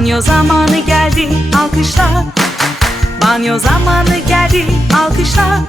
Banyo zamanı geldi alkışla. Banyo zamanı geldi alkışla.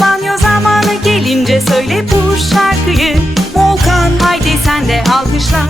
Banyo zamanı gelince söyle bu şarkıyı. Volkan haydi sen de alkışla.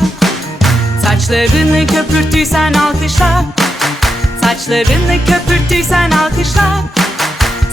Saçlarını köpürttüysen alkışla. Saçlarını köpürttüysen alkışla.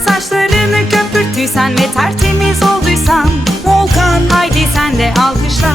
Saçlarını köpürttüysen ve tertemiz olduysan. Volkan haydi sen de alkışla.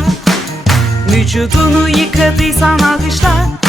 Vücudunu yıkadıysan alkışla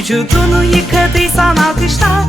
Vücudunu yıkadıysan alkışla.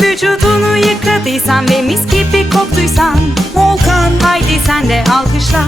Vücudunu yıkadıysan ve mis gibi koktuysan. Volkan haydi sen de alkışla.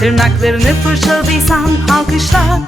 Tırnaklarını fırçaladıysan alkışla.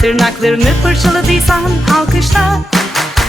Tırnaklarını fırçaladıysan alkışla.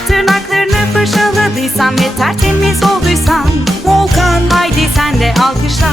Tırnaklarını fırçaladıysan ve tertemiz olduysan. Volkan haydi sen de alkışla.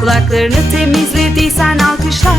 Kulaklarını temizlediysen alkışla.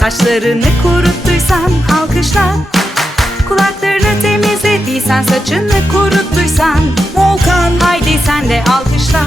Saçlarını kuruttuysan alkışla Saçını kuruttuysan Volkan Haydi sen de alkışla.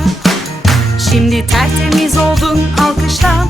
Şimdi tertemiz oldun alkışla.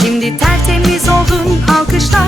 Şimdi tertemiz oldun alkışla.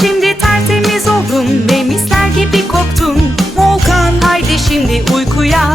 Şimdi tertemiz oldun ve misler gibi koktun. Volkan Haydi şimdi uykuya.